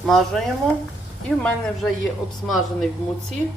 обсмажуємо. І в мене вже є обсмажений в муці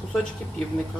кусочки півника.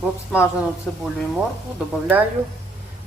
В обсмажену цибулю і моркву додаю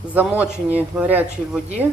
замочені в гарячій воді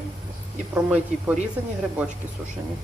і промиті порізані грибочки сушені.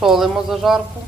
Солимо зажарку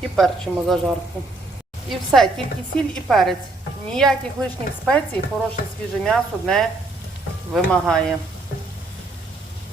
і перчимо зажарку. І все, тільки сіль і перець. Ніяких лишніх спецій, хороше свіже м'ясо не вимагає.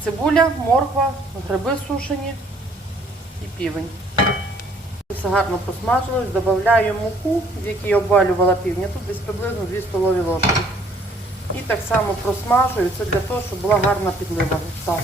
Цибуля, морква, гриби сушені і півень. Все гарно посмажилось, додаю муку, в якій обвалювала півня. Тут десь приблизно 2 столові ложки. І так само просмажую. Це для того, щоб була гарна підлива густа.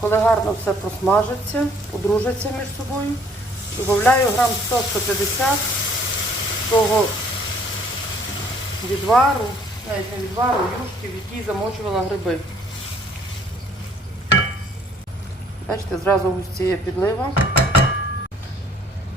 Коли гарно все просмажиться, подружиться між собою, додаю грам 100-150 того відвару, навіть не відвару, юшки, в якій замочувала гриби. Бачите, зразу густіє підлива.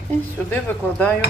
І сюди викладаю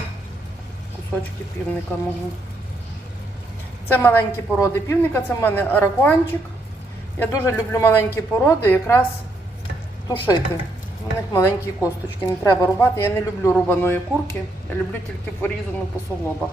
кусочки півника мого. Це маленькі породи півника, це в мене аракуанчик. Я дуже люблю маленькі породи, якраз тушити. У них маленькі косточки, не треба рубати. Я не люблю рубаної курки, я люблю тільки порізану по суглобах.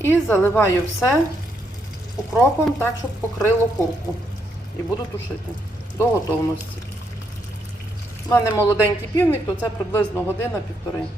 І заливаю все укропом так, щоб покрило курку. І буду тушити до готовності. У мене молоденький півник, то це приблизно година-півтори.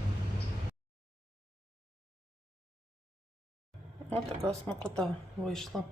Ось така смакота вийшла.